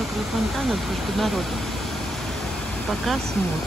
Около фонтана дружбы народа. Пока смог.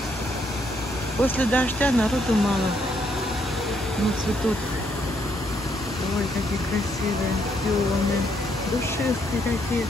После дождя народу мало. Ну, цветут. Ой, какие красивые пионы. Душистые такие.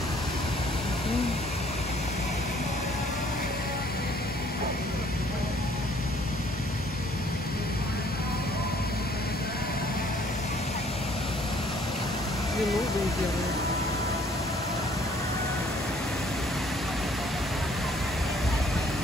Лиловые делают.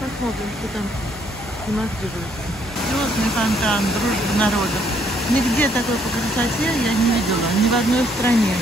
Посмотрим, что там демонстрируется. Звездный фонтан дружбы народов. Нигде такой по красоте я не видела, ни в одной стране.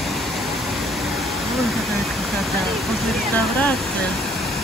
Вон какая красота. После реставрации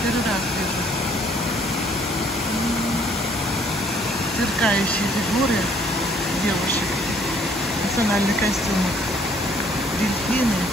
первый раз вижу. Сверкающие фигуры девушек в национальных костюмах. Дельфины.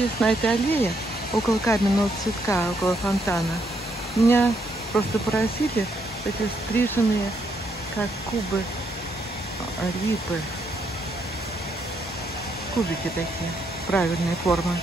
Здесь на этой аллее, около каменного цветка, около фонтана, меня просто поразили эти стриженные, как кубы, липы. Кубики такие, правильной формы.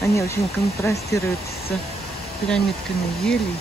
Они очень контрастируют с пирамидками елей.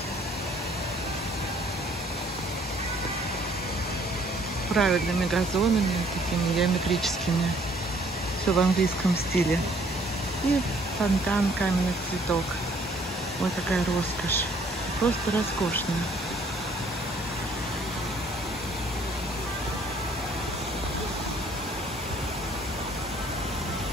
Правильными газонами, такими геометрическими. Все в английском стиле. И фонтан каменный цветок. Вот такая роскошь. Просто роскошная.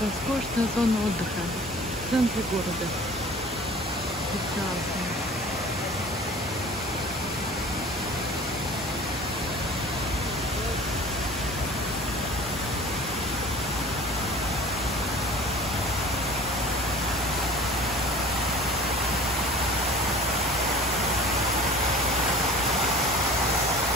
Роскошная зона отдыха в центре города. Прекрасно.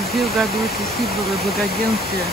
Везде угадываются символы благоденствия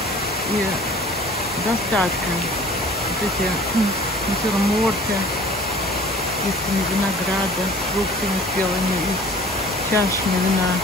и достатка. Вот эти натюрморты, листьями винограда, фруктами спелыми и чашами вина.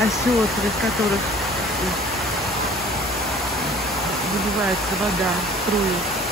Осетры, из которых э, выливается вода, струи.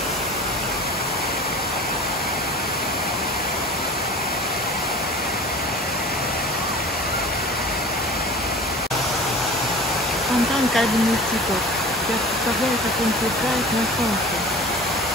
Вон кабельный цветок. Я представляю, как он сверкает на солнце.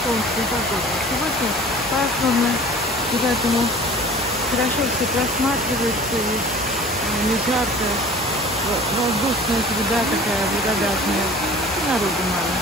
Солнечная погода. Сегодня пасмурно, и поэтому хорошо все просматривается и э, не жарко. Во- Воздушная среда такая благодатная. Народу мало.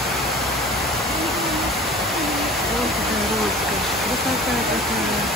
Вот такая розка. Красота такая.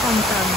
Фонтан.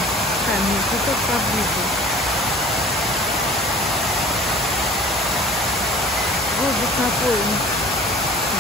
Камень. Цветок поближе.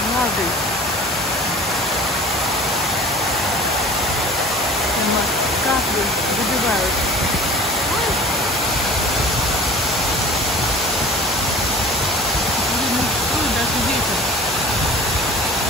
Влагой. Прямо капли забивают. Блин, ой, даже ветер.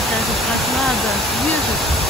Какая-то прохлада, свежесть.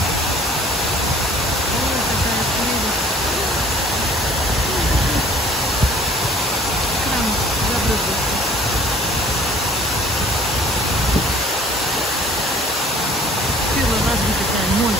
Мощь.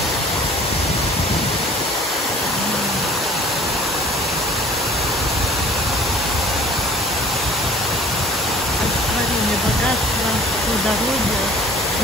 Олицетворение богатства, плодородия,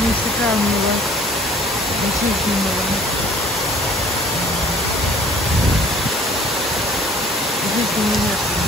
неиссякаемого, жизненного. Жизненной энергии.